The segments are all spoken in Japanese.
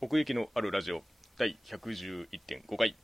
奥行きのあるラジオ第111.5回。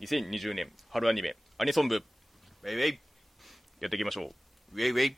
2020年春アニメアニソン部。ウェイウェイ。やっていきましょう。ウェイウェイ。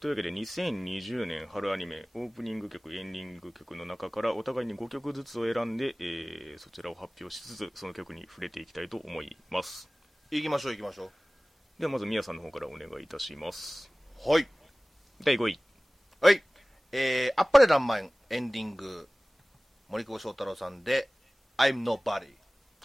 というわけで2020年春アニメオープニング曲エンディング曲の中からお互いに5曲ずつを選んで、えーそちらを発表しつつその曲に触れていきたいと思います。行きましょう行きましょではまずみやさんの方からお願いいたします。うはい。第5位。はい。えー、あっぱれらんまんエンディング森久保祥太郎さんで「I'm Nobody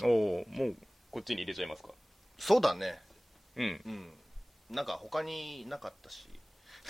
おおもうこっちに入れちゃいますか」そうだね。うん。うん。なんか他になかったし。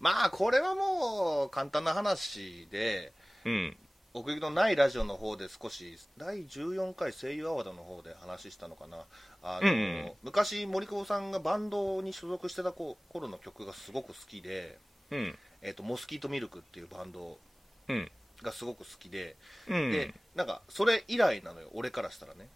まあこれはもう簡単な話でうん。奥行きのないラジオの方で少し第14回声優アワードの方で話したのかな。あの、うんうん昔森久保さんがバンドに所属してた頃の曲がすごく好きで、うんえー、とモスキートミルクっていうバンドうん。がすごく好きで、うん。でなんかそれ以来なのよ俺からしたらね。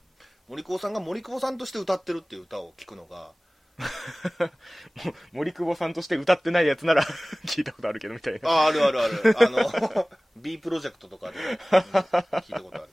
森久保さんが森久保さんとして歌ってるっていう歌を聞くのが 森久保さんとして歌ってないやつなら 聞いたことあるけどみたいな。ああるあるある。あの B プロジェクトとかで、うん聞いたことある。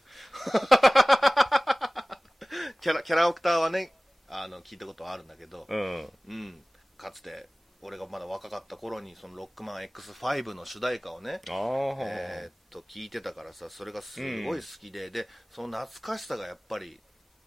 キャラキャラクターはねあの聞いたことあるんだけど、うん。うん、かつて俺がまだ若かった頃にそのロックマン X5 の主題歌をねえーっと聞いてたからさそれがすごい好きで、でその懐かしさがやっぱり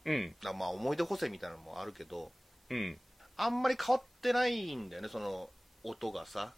うん。あまあ思い出補正みたいなのもあるけどうん。あんまり変わってないんだよねその音がさ。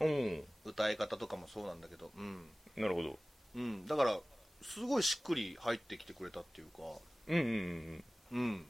うん。歌い方とかもそうなんだけどうん、なるほど。うん、だからすごいしっくり入ってきてくれたっていうか。うんうん。うん。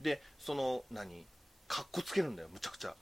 でその何？かっこつけるんだよむちゃくちゃ、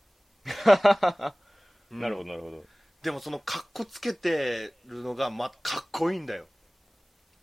うん。なるほどなるほど。でもそのかっこつけてるのが、ま、かっこいいんだよ。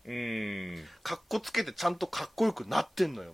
うん。かっこつけてちゃんとかっこよくなってんのよ。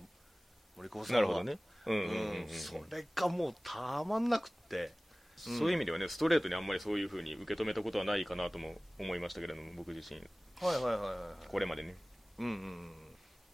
森久保さんは。なるほどね。うんうんうんうん。それがもうたまんなくって。そういう意味ではねストレートにあんまりそういうふうに受け止めたことはないかなとも思いましたけれども僕自身。はいはいはいはい。これまでね。うんうんうん。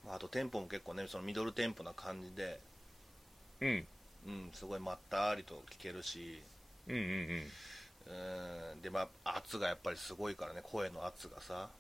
まああとテンポも結構ねそのミドルテンポな感じで。うんうんすごいまったりと聴けるし。うんうんうん。うん。でまあ圧がやっぱりすごいからね声の圧がさ、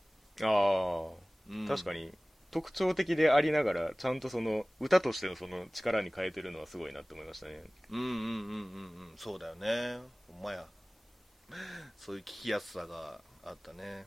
ああうん。確かに特徴的でありながらちゃんとその歌としてのその力に変えてるのはすごいなって思いましたね。うんうんうんうんうん。そうだよね。ほんまや。そういう聞きやすさがあったね。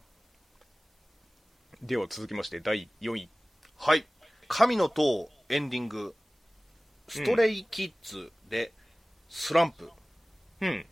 では続きまして第4位。はい「神の塔」エンディング「ストレイキッズ」で「スランプ。うん」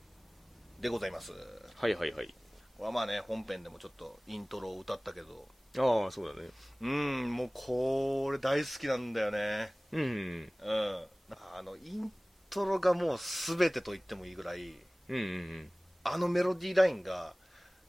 でございます。はいはいはい。これはまあね本編でもちょっとイントロを歌ったけど。ああそうだね。うんもうこれ大好きなんだよね。うんうんあのイントロがもう全てと言ってもいいぐらいうんうんあのメロディーラインが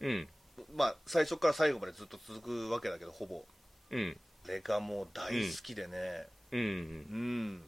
うん。うんまあ最初から最後までずっと続くわけだけどほぼ。うん。あれがもう大好きでね。うん。うん、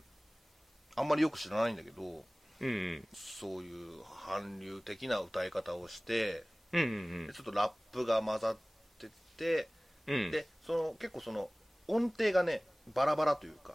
あんまりよく知らないんだけどうんうん。そういう韓流的な歌い方をしてうんうんでちょっとラップが混ざってってうん。でその結構その音程がねバラバラというか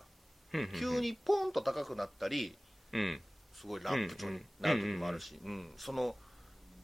うん急にポンと高くなったりうん。すごいラップ調になる時もあるし、うんその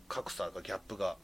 格差がギャップが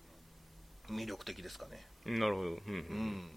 魅力的ですかね。うんなるほど。うんううん。ん。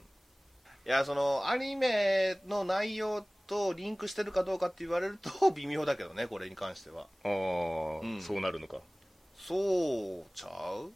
いやそのアニメの内容とリンクしてるかどうかって言われると 微妙だけどねこれに関しては。ああ、うん。そうなるのか。そうちゃう？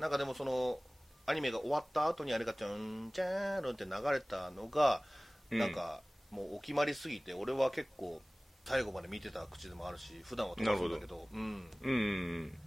なんかでもそのアニメが終わった後にあれがチャンチャーンって流れたのが、うん。なんかもうお決まりすぎて俺は結構最後まで見てた口でもあるし普段は飛ばすんだけど。うん。うんうん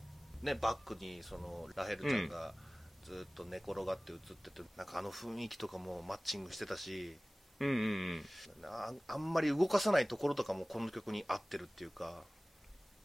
ね、バックにそのラヘルちゃんがずっと寝転がって映ってて、なんかあの雰囲気とかもマッチングしてたしうんうんうん。なあんまり動かさないところとかもこの曲に合ってるっていうか。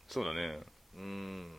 そうだね。うん。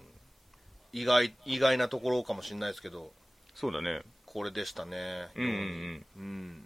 意外意外なところかもしれないですけど。そうだね。これでしたね。うんうんうん。うん。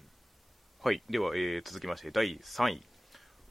はい。では、えー続きまして第3位。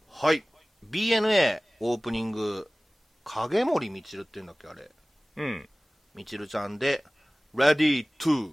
はい。BNA オープニング影森みちるっていうんだっけあれ。うん。みちるちゃんで Ready to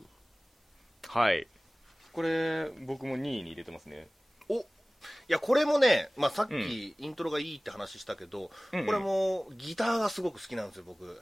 はい。これ僕も2位に入れてますね。おいやこれもね、まあ、さっうん。きイントロがいいって話したけど、うんうん。これもギターがすごく好きなんですよ僕。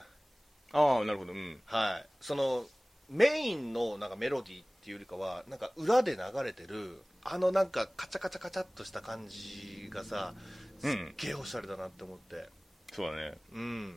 ああなるほど。うん。はい。そのメインのなんかメロディーっていうよりかはなんか裏で流れてるあのなんかカチャカチャカチャっとした感じがさすっげえおしゃれだなって思って。そうだね。うん、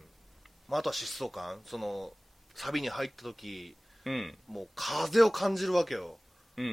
まあ、あとは疾走感。そのサビに入った時うん。もう風を感じるわけよ。うんうん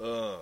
うんもう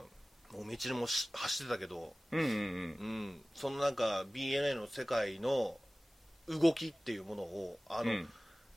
道にもし走ってたけどうんうんうん。うんそのなんか BNA の世界の動きっていうものをあの、うん。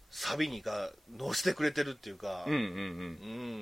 サビにが乗せてくれてるっていうか、うんうんう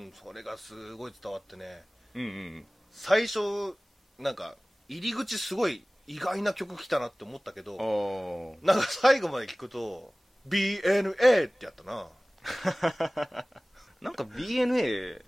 ん。それがすごい伝わってね。うんうんうん。最初なんか入り口すごい意外な曲来たなって思ったけどあなんか最後まで聞くと BNA ってやったな。あ なんか BNA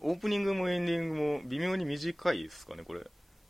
オープニングもエンディングも微妙に短いですかねこれ。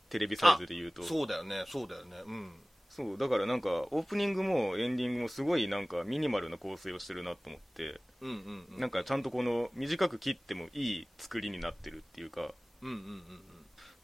テレビサイズで言うと。そうだよねそうだよね。うん。そうだからなんかオープニングもエンディングもすごいなんかミニマルな構成をしてるなと思ってうんうんうん。なんかちゃんとこの短く切ってもいい作りになってるっていうか。うんうんうん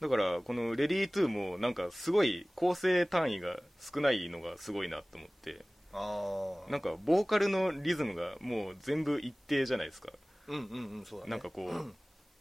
だからこの「レディー2もなんかすごい構成単位が少ないのがすごいなと思って。ああなんかボーカルのリズムがもう全部一定じゃないですか。うんうんうんそうだね。なんかこう、う ん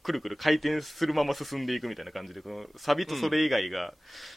くるくる回転するまま進んでいくみたいな感じでこのサビとそれ以外が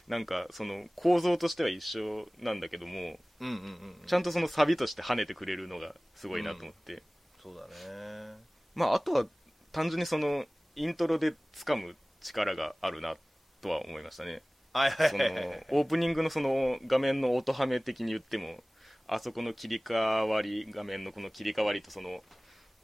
なんかその構造としては一緒なんだけどもうんうんうんちゃんとそのサビとして跳ねてくれるのがすごいなと思って、そうだね。まああとは単純にそのイントロで掴む力があるなとは思いましたね。はいはい。そのオープニングのその画面の音ハメ的に言ってもあそこの切り替わり画面のこの切り替わりとその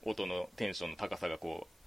音のテンションの高さがこう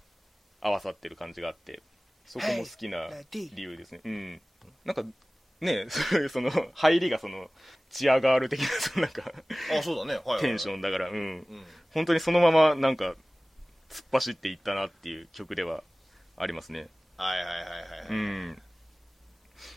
合わさってる感じがあってそこも好きな理由ですね。うん。なんかね そういうその入りがそのチアガール的な そのなんかあそうだね。はいはいはい。テンションだからうん。うん。本当にそのままなんか突っ走っていったなっていう曲ではありますね。はいはいはいはい、うん。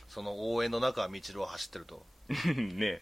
その応援の中道路を走ってると。ね。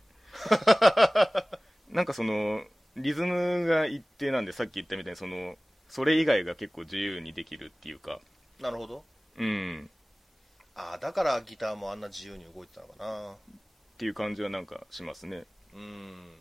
なんかそのリズムが一定なんでさっき言ったみたいにそのそれ以外が結構自由にできるっていうか。なるほど。うん。ああだからギターもあんな自由に動いてたのかな。っていう感じはなんかしますね。うん。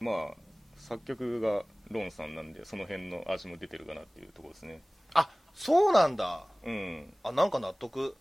まあ作曲がロンさんなんでその辺の味も出てるかなっていうところですね。あそうなんだ。うん。あなんか納得。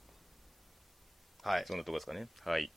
はい。そんなところですかね。はい。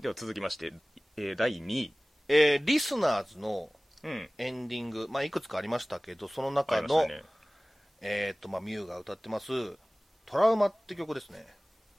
では続きまして、えー第2位。えーリスナーズのうん。エンディング、まあ、いくつかありましたけどそのあ中の、ね。えーとまあ、ミュウが歌ってます「トラウマ」って曲ですね。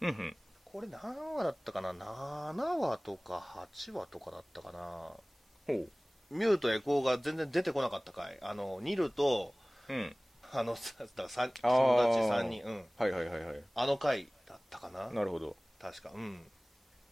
うんうん。これ何話だったかな？7話とか8話とかだったかな？ほう。ミュウとエコーが全然出てこなかった回。あのニルとうん。あのさだから友達3人、うん、はいはいはいはい。あの回だったかな？なるほど。確か。うん。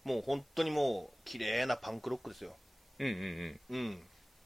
もう本当にもう綺麗なパンクロックですよ。うんうん。うん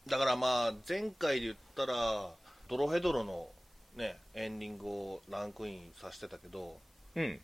だからまあ前回で言ったらドロヘドロのねエンディングをランクインさせてたけどうん。うん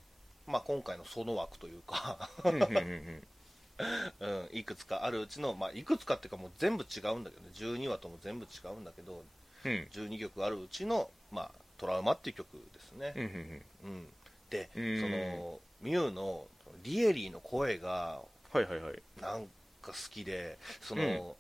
まあ今回のその枠というかうん いくつかあるうちの、まあ、いくつかっていうかもう全部違うんだけどね。12話とも全部違うんだけどうん。12曲あるうちの、まあ、トラウマっていう曲ですね、うんうんうん。でうん。そのミュウのリエリーの声がはいはいはい。なんか好きでその、うん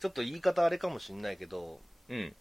ちょっと言い方あれかもしんないけどうん。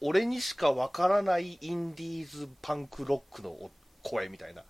俺にしかわからないインディーズパンクロックのお声みたいな。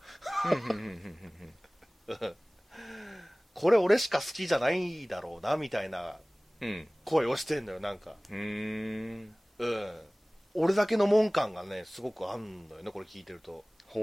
これ俺しか好きじゃないだろうなみたいな声をしてんのよなんか。うーん。うん。俺だけの門感がねすごくあんのよねこれ聞いてると。ほ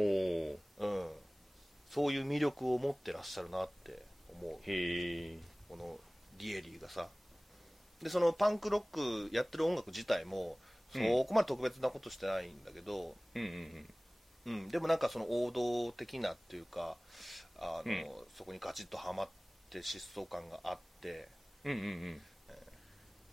う。うん。そういう魅力を持ってらっしゃるなって思う。へえこのリエリーがさでそのパンクロックやってる音楽自体もそうん。こまで特別なことしてないんだけど、うんうんうん。でもなんかその王道的なっていうかあの、うん。そこにガチッとはまって疾走感があって。うんうんうん。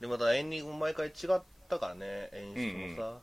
でまたエンディングも毎回違ったからね演出もさ、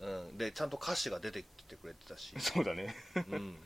うん。でちゃんと歌詞が出てきてくれてたし。そうだね。うん、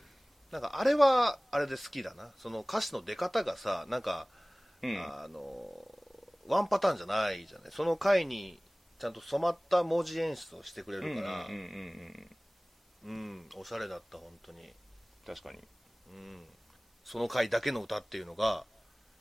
なんかあれはあれで好きだな。その歌詞の出方がさなんか、うん。あのワンパターンじゃないじゃない。その回にちゃんと染まった文字演出をしてくれうんうんうんるからうんうん。うん。おしゃれだった本当に、確かに。うん、その回だけの歌っていうのが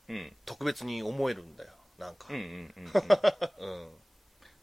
うん。特別に思えるんだよ。なんか。うんうんうんうん。うん、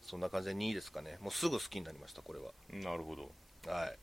そんな感じで2位ですかね。もうすぐ好きになりましたこれは。なるほど。はい。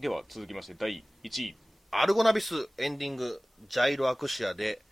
では続きまして第1位。アルゴナビスエンディングジャイロアクシアで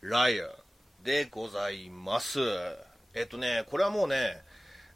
ライアーでございます。えっとねこれはもうね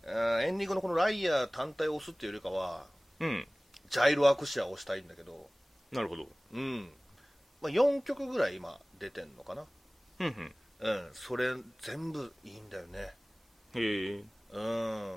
エンディングのこのライアー単体を押すっていうよりかはうん。ジャイロアクシアを押したいんだけど。なるほど。うん、まあ、4曲ぐらい今出てんのかな。うんうん。うん。それ全部いいんだよね。へえ。うん。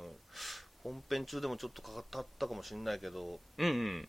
本編中でもちょっとかかったかもしれないけどうんうん。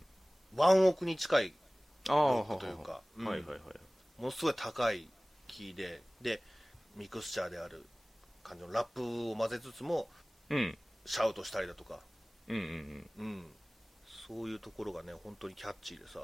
ワンオクに近いああロックというか。うん。はいはいはい。ものすごい高いキーで。でミクスチャーである感じのラップを混ぜつつもうん。シャウトしたりだとか、うんうんうん、そういうところがね本当にキャッチーでさ、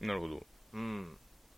うんなるほど。うん、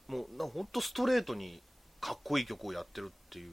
もうな本当ストレートにかっこいい曲をやってるっていう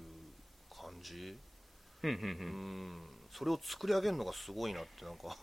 感じ、うんうんううん。ん、それを作り上げるのがすごいなってなんか。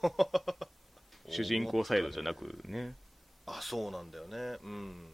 主人公サイドじゃなくね。あそうなんだよね。うん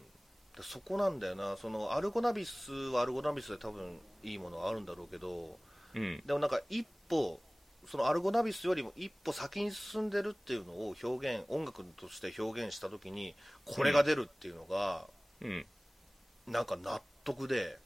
でそこなんだよな。そのアルゴナビスはアルゴナビスで多分いいものはあるんだろうけどうん。でもなんか一歩そのアルゴナビスよりも一歩先に進んでるっていうのを表現音楽として表現した時にこれが出るっていうのが、うん。なんか納得で、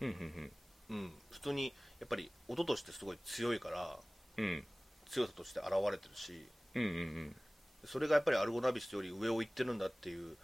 うんうんうん、普通にやっぱり音としてすごい強いからうん。うん強さとして現れてるしうんうん。それがやっぱりアルゴナビスより上を行ってるんだっていう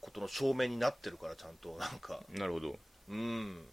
ことの証明になってるからちゃんとなんか。うんなるほど。うん。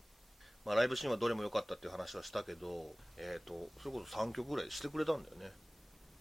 まあ、ライブシーンはどれも良かったっていう話はしたけど、えー、とそれこそ3曲ぐらいしてくれたんだよね、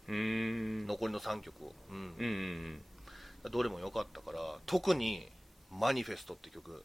うーん。残りの3曲を、うん。うんうんどれも良かったから特に「マニフェスト」って曲。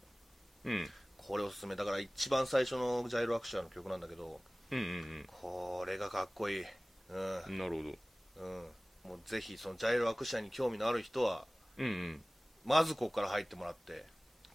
うん。うんこれおすすめ。だから一番最初のジャイロアクシアの曲なんだけどうんうんこれがかっこいい、うん。うんなるほど。うん、もうぜひそのジャイロアクシアに興味のある人はうんうんまずここから入ってもらって、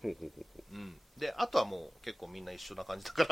ほうほうほうほう。ん、であとはもう結構みんな一緒な感じだか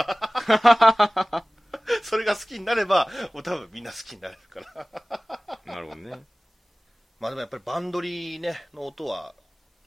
ら。それが好きになればもう多分みんな好きになれるから。うなるほどね。まあでもやっぱりバンドリーねの音は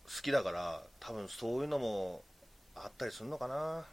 好きだから多分そういうのもあったりするのかな。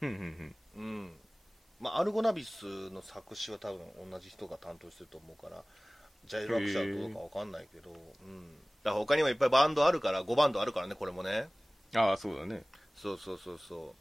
うんうんうん。まあアルゴナビスの作詞は多分同じ人が担当してると思うからジャイロアクシャーどうかわかんないけど、うん、だから他にもいっぱいバンドあるから5バンドあるからねこれもね。うんああそうだね。そうそうそうそ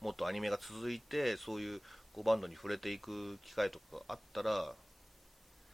う。もっとアニメが続いてそういう5バンドに触れていく機会とかあったら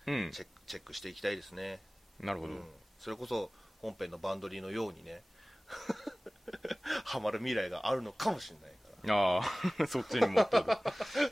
うん。チェックしていきたいですね。なるほど。うん、それこそ本編のバンドリーのようにね ハマる未来があるのかもしれないかああ そっちに持ってるら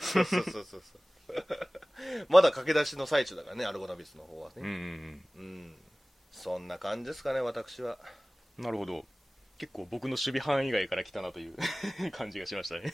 そうそうそうそうそう。まだ駆け出しの最中だからねアルゴナビスの方はうんうねん。うん、そんな感じですかね私は。うんなるほど。結構僕の守備範囲外から来たなという 感じがしましたね。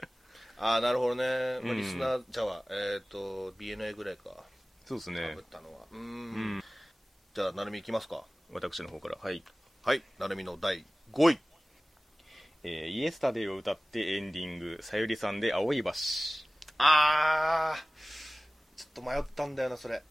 ああなるほどね、まあうんリスナーじゃあえっ、と BNA ぐらいか。そうですかね。ぶったのは。ううん。ん。じゃあ成海いきますか。私の方から。はい。はい。成海の第5位。えーイエスタデイを歌ってエンディング。さゆりさんで青い橋ああちょっと迷ったんだよなそれ。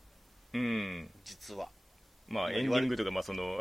うん。実はまあエンディングというかまあその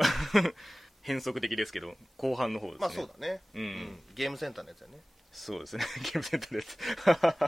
変則的ですけど後半の方ですね。まあそうだね、うん。ゲームセンターのやつやね。そうですね。ゲームセンターです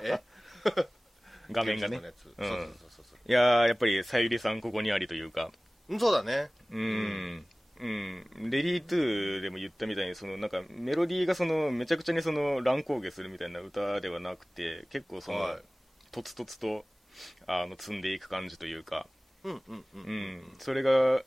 え？画面がね。いやーやっぱりさゆりさんここにありというか。うんそうだね。うん、うん、レディートゥーでも言ったみたいにそのなんかメロディーがそのめちゃくちゃにその乱高下するみたいな歌ではなくて結構その、はい。とつとつとあの積んでいく感じというか、それが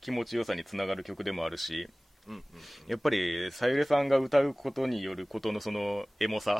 気持ちよさにつながる曲でもあるしやっぱりさゆりさんが歌うことによることのそのエモさ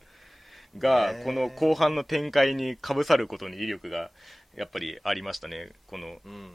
がこの後半の展開にかぶさることに威力がやっぱりありましたね。このうん。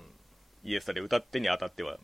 イエスタで歌ってにあたっては。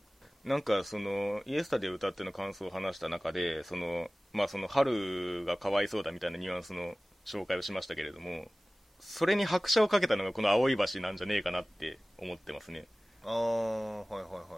なんかそのイエスタで歌っての感想を話した中でそのまあその春がかわいそうだみたいなニュアンスの紹介をしましたけれどもそれに拍車をかけたのがこの青い橋なんじゃねえかなって思ってますね。ああはいはいはいはいは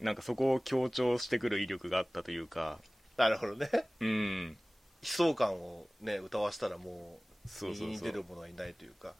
い。なんかそこを強調してくる威力があったというか。なるほどね。うん。悲壮感をね歌わせたらもうそうそうそう。右に出る者はいないというか。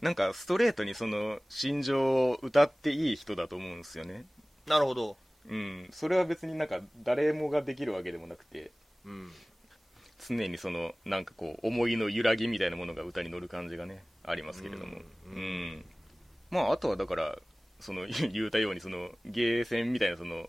なんかストレートにその心情を歌っていい人だと思うんですよね。なるほど。うん。それは別になんか誰もができるわけでもなくて。うん常にそのなんかこう思いの揺らぎみたいなものが歌に乗る感じがねありますけれども。うんうん。まああとはだからその 言うたようにそのゲーセンみたいなその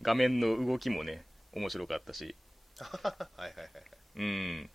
画面の動きもね面白かったし。はいはいはいうん。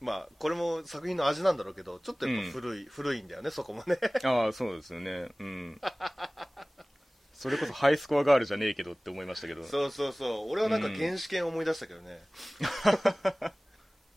まあこれも作品の味なんだろうけどちょっとやっぱ古い、古いんだよねそこもね。ああそうですよね。うん。それこそハイスコアガールじゃねえけどって思いましたけど。そうそうそう。俺はなんか原始圏思い出したけどね、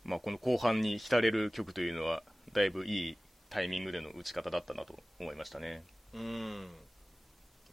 まあ、この後半に浸れる曲というのはだいぶいいタイミングでの打ち方だったなと思いましたね。うん。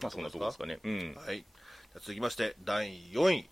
まあそんなとこですか？ね。うん。はい。じゃあ続きまして第4位。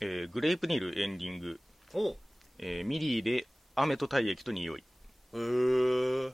えーグレープニールエンディング、お。えーミリーで雨と体液と匂い。へー。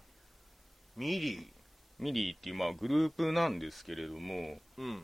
ミリミリーっていうまあグループなんですけれどもーうん。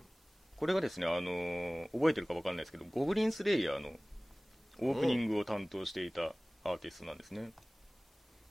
これがですね、あのー覚えてるか分かんないですけどゴブリンスレイヤーのオープニングを担当していたアーティストなんですね。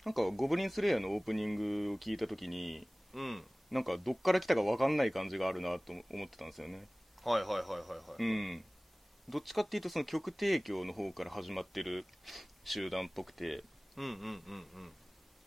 なんかゴブリンスレイヤーのオープニングを聞いた時にうんなんかどっから来たか分かんない感じがあるなと思ってたんですよね。はいはいはいはいはい、うん。どっちかっていうとその曲提供の方から始まってる集団っぽくてうんうんうんうん。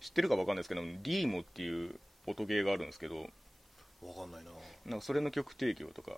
知ってるか分かんないですけどリーモっていう音ゲーがあるんですけどわかんないな。なんかそれの曲提供とか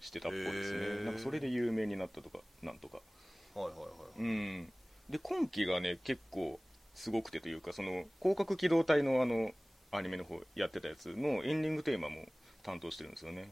してたっぽいですね。なんかそれで有名になったとかなんとかはいはいはいうん。で今期がね結構すごくてというかその広角機動隊のあのアニメの方やってたやつのエンディングテーマも担当してるんですよね。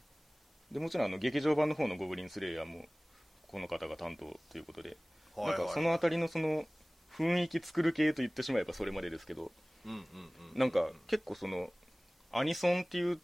でもちろんあの劇場版の方のゴブリンスレイヤーもこの方が担当ということで、はいはい。なんかその辺りのその雰囲気作る系と言ってしまえばそれまでですけどうんうんうん。なんか結構そのアニソンっていう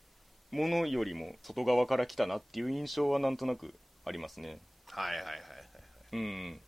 ものよりも外側から来たなっていう印象はなんとなくありますね。はいはいはいはい。うん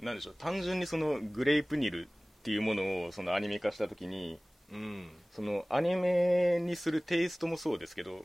なんでしょう単純にそのグレープニルっていうものをそのアニメ化した時にうん。そのアニメにするテイストもそうですけど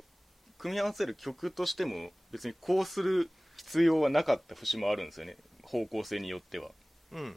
組み合わせる曲としても別にこうする必要はなかった節もあるんですよね方向性によっては、うんうんうんう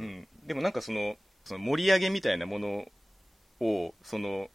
うんん、でもなんかそのその盛り上げみたいなものをその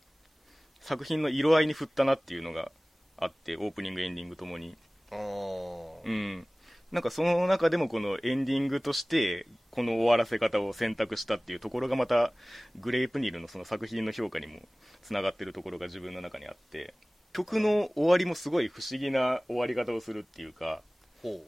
作品の色合いに振ったなっていうのがあってオープニングエンディングともに。あー。うんなんかその中でもこのエンディングとしてこの終わらせ方を選択したっていうところがまたグレープニルのその作品の評価にもつながってるところが自分の中にあって曲の終わりもすごい不思議な終わり方をするっていうかほ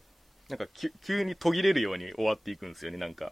なんかき急に途切れるように終わっていくんですよねなんか。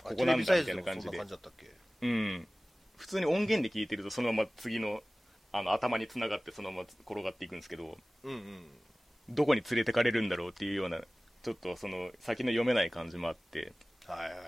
うここなんだみたいな感じで。うん。普通に音源で聞いてるとそのまま次のあの頭につながってそのまま転がっていくんですけどうんうんどこに連れてかれるんだろうっていうようなちょっとその先の読めない感じもあって。はいはいはいはい。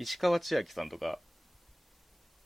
石川千秋さんとか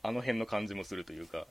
あの辺の感じもするというか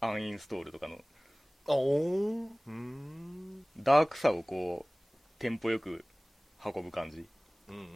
アンインストールとかの。あおー。うーん。ダークさをこうテンポよく運ぶ感じ。うんうんうん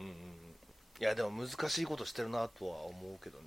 いやでも難しいことしてるなとは思うけどね。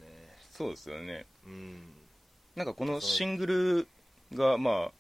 そうですよね。うん。なんかこのシングルがまあ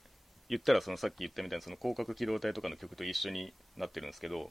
言ったらそのさっき言ったみたいなその広角機動隊とかの曲と一緒になってるんですけど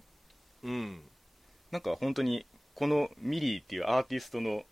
うん。なんか本当にこのミリーっていうアーティストの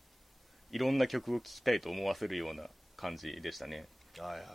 いろんな曲を聴きたいと思わせるような感じでしたね。はいはいはいは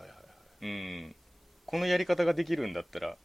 い。うん。このやり方ができるんだったら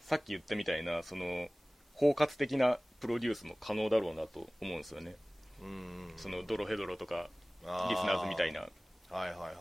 さっき言ったみたいなその包括的なプロデュースも可能だろうなと思うんですよね。うん。そのドロヘドロとかあリスナーズみたいな。はいはいはいはい。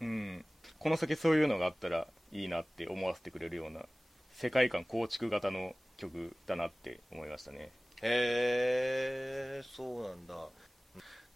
うん。この先そういうのがあったらいいなって思わせてくれるような世界観構築型の曲だなって思いましたね。へえそうなんだ。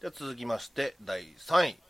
じゃあ続きまして第3位。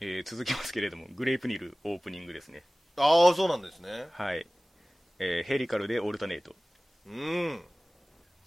えー続きますけれどもグレープニルオープニングですね。ああそうなんですね。はい、えーヘリカルでオルタネート。うん。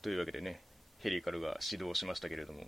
というわけでねヘリカルが始動しましたけれども。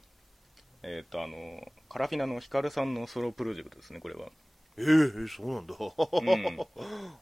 えっ、とあのカラフィナのヒカルさんのソロプロジェクトですねこれはえー、そうなんだ、ん。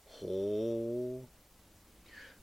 ほう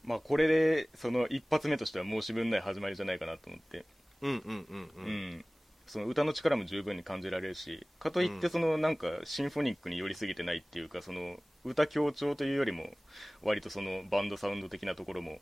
まあこれでその一発目としては申し分ない始まりじゃないかなと思って。うんうんうんううん。ん、その歌の力も十分に感じられるしかといってそのなんかシンフォニックに寄りすぎてないっていうかその歌強調というよりも割とそのバンドサウンド的なところも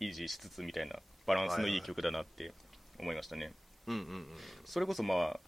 維持しつつみたいなバランスのいい。曲だなって思いましたね、うんうんうん。それこそまあ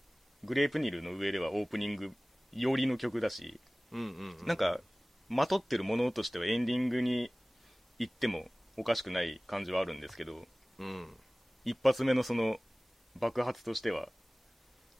グレープニルの上ではオープニング寄りの曲だしうんうんうん。なんかまとってるものとしてはエンディングに行ってもおかしくない感じはあるんですけどうん。一発目のその爆発としては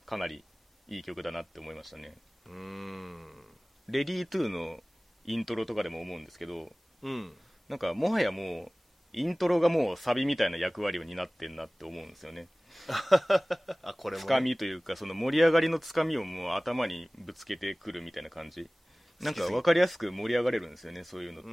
かなりいい曲だなって思いましたね。うーん。レディートゥーのイントロとかでも思うんですけどうん。なんかもはやもうイントロがもうサビみたいな役割を担ってんなって思うんですよね あこれもね。つかみというかその盛り上がりのつかみをもう頭にぶつけてくるみたいな感じ。なんか分かりやすく盛り上がれるんですよねそういうのって、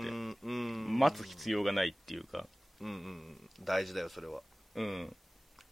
待つ必要がないっていうか。うんうん。大事だよそれは。うん。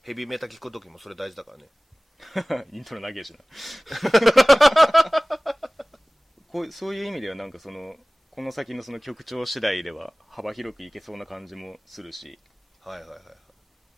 ヘビメタ聞く時もそれ大事だからね。イントロ長えしな。こうそういう意味ではなんかそのこの先のその曲調次第では幅広くいけそうな感じもするし。はいはいはい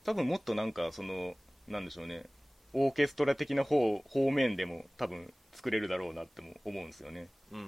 多分もっとなんかそのなんでしょうね。オーケストラ的な方方面でも多分作れるだろうなっても思うんですよね。うんうん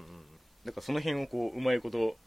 だからその辺をこううまいこと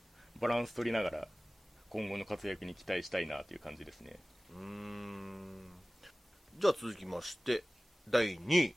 バランス取りながら今後の活躍に期待したいなという感じですね。うーん。じゃあ続きまして第2位。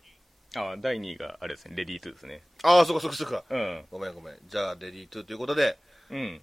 あ第2位があれですね。レディートゥですね。ああそっかそっかそっかうん。ごめんごめん。じゃあレディートゥということでうん。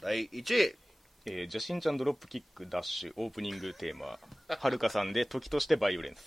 第1位えー、ジャシンちゃんドロップキックダッシュオープニングテーマはるかさんで時としてバイオレンス。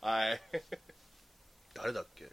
はい。誰だっけ？へ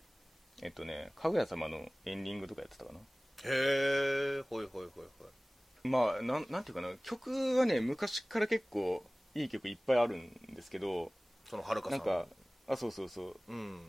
えっとねかぐや様のエンディングとかやってたかな。えほいほいほいほい。まあなんなんていうかな。曲はね昔から結構いい曲いっぱいあるんですけどそのはるかさなんんかあそうそうそう。うん。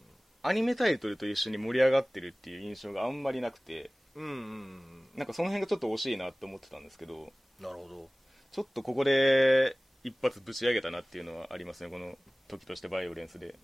アニメタイトルと一緒に盛り上がってるっていう印象があんまりなくてうんうんうん。なんかその辺がちょっと惜しいなって思ってたんですけどなるほちょっとここで一発ぶち上げたなっていうのはありますねこの時としてバイオレンスで。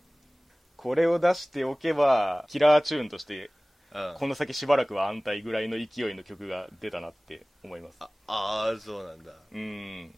これを出しておけばキラーチューンとしてど、うん、この先しばらくは安泰ぐらいの勢いの曲が出たなって思います。ああーそうなんだ。うん。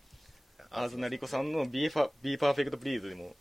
アーズナリコさんの Be, ファ Be Perfect Please でも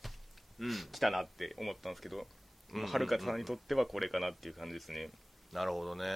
うん来たなって思ったんですけど、はるかさん。にとってはこれかなっていう感じですね、なるほどね。う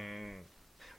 ん。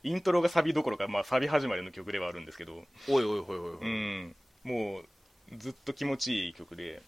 イントロがサビどころか、まあ、サビ始まりの曲ではあるんですけど、おいおいおいおいおういん、もうずっと気持ちいい曲で、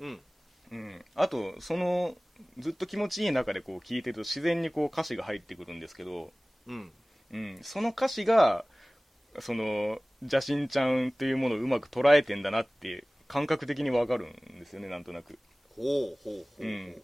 うん。うん、あとそのずっと気持ちいい中でこう聴いてると自然にこう歌詞が入ってくるんですけど、うん。うん、その歌詞がその邪神ちゃんというものをうまく捉えてんだなって感覚的にわかるんですよねなんとなく。ほうほうほうほう。うん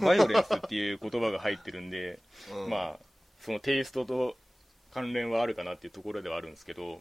バイオレンスっていう言葉が入ってるんで、うん。まあそのテイストと関連はあるかなっていうところではあるんですけど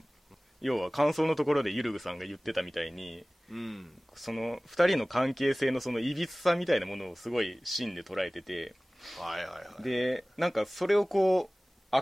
要は感想のところでゆるぐさんが言ってたみたいにうん。その2人の関係性のそのいびつさみたいなものをすごい芯で捉えててはいはいはい。でなんかそれをこう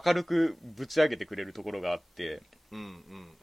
明るくぶち上げてくれるところがあって、うんうんう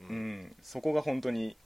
うんん、そこが本当に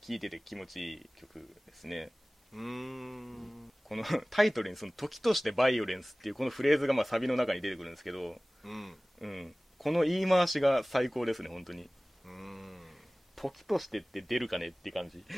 聴いてて気持ちいい曲ですね。うーんこの タイトルにその「時としてバイオレンス」っていうこのフレーズがまあサビの中に出てくるんですけど、うん。うん、この言い回しが最高ですね本当に。うん。時としてって出るかねって感じ。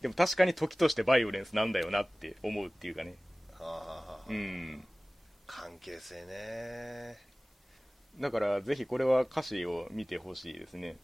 でも確かに時としてバイオレンスなんだよなって思うっていうかね。はあ。あうん。関係性ね。だからぜひこれは歌詞を見てほしいですね、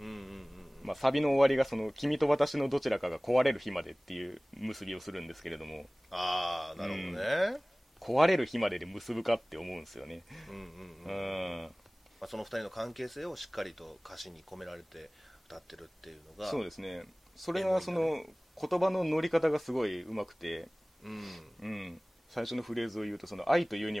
うんうんうんまあ、サビの終わりがその「君と私のどちらかが壊れる日まで」っていう結びをするんですけれども。ああなるほどね。壊れる日までで結ぶかって思うんですよね。うんうんううん。ん。まあ、その二人の関係性をしっかりと歌詞に込められて歌ってるっていうのがそうですね。それがその言葉の乗り方がすごいうまくて、うん。うん、最初のフレーズを言うとその愛というに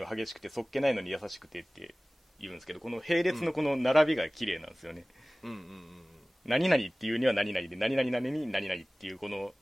は激しくてそっけないのに優しくてって言うんですけどこの並列のこの並びが綺麗なんですよね、うんうんうん何々っていうには何々で何々々に何々っていうこの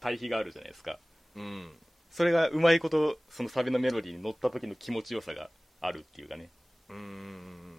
対比があるじゃないですか。うん。それがうまいことそのサビのメロディーに乗った時の気持ちよさがあるっていうかね。うん。うん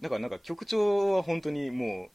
だからなんか曲調は本当にも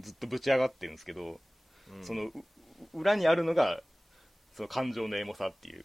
うずっとぶち上がってるんですけど、うん。そのう裏にあるのがその感情のエモさっていう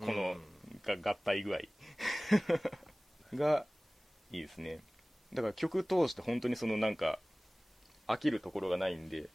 この、が合体具合。がいいですね。だから曲通して本当にそのなんか飽きるところがないんで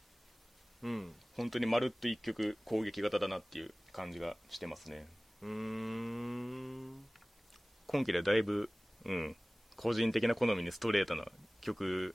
うん。本当にまるっと一曲攻撃型だなっていう感じがしてますね。うーん。今期ではだいぶ、うん、個人的な好みにストレートな曲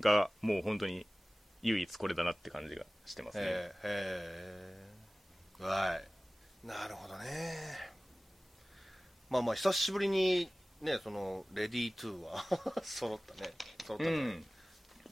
がもう本当に唯一これだなって感じがしてますね、へえはい。なるほどね。まあまあ久しぶりにねそのレディートゥーは 揃ったね。揃ったね、うん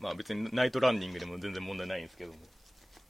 まあ別にナイトランニングでも全然問題ないんですけども。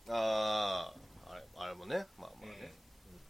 あああれあれもね。まあまあね、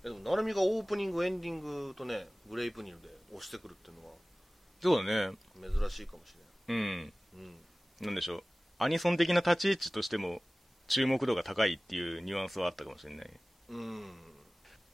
えでも成海がオープニングエンディングとねグレイプニルで押してくるっていうのはそうだね。珍しいかもしうん。れない、うん、なんでしょう。アニソン的な立ち位置としても注目度が高いっていうニュアンスはあったかもしれない。うん。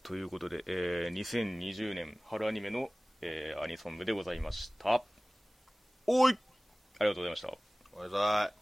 ということで、えー2020年春アニメの、えーアニソン部でございました。おい！ありがとうございました What's that?